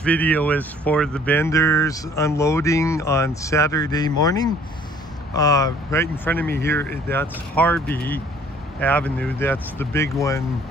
video is for the vendors unloading on Saturday morning. Uh, right in front of me here, that's Harvey Avenue. That's the big one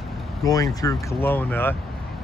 going through Kelowna.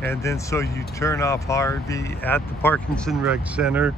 And then so you turn off Harvey at the Parkinson Rec Center.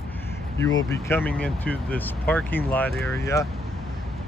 You will be coming into this parking lot area.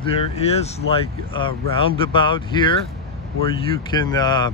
There is like a roundabout here where you can uh,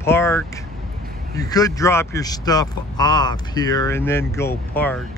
park you could drop your stuff off here and then go park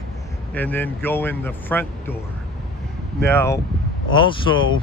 and then go in the front door. Now, also,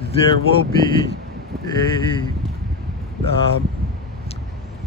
there will be a, um,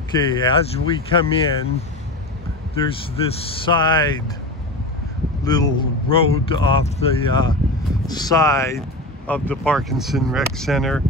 okay, as we come in, there's this side little road off the uh, side of the Parkinson Rec Center.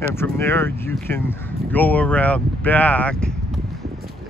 And from there, you can go around back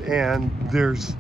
and there's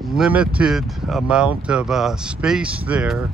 limited amount of uh, space there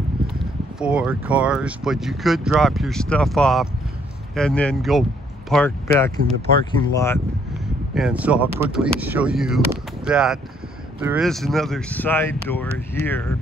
for cars, but you could drop your stuff off and then go park back in the parking lot. And so I'll quickly show you that. There is another side door here.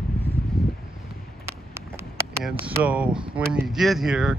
And so when you get here,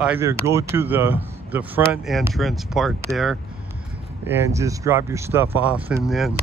either go to the, the front entrance part there and just drop your stuff off and then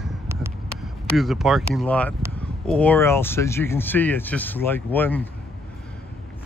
do the parking lot. Or else as you can see it's just like one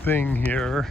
thing here.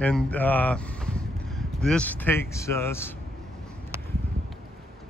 And uh, this takes us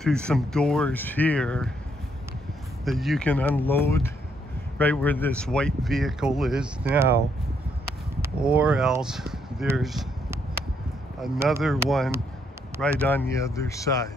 to some doors here that you can unload right where this white vehicle is now. Or else there's another one right on the other side.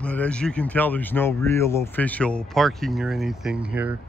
But as you can tell, there's no real official parking or anything here.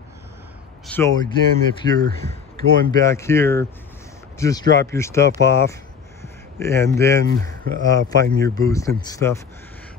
So again, if you're going back here, just drop your stuff off and then uh, find your booth and stuff.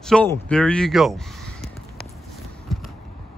So there you go.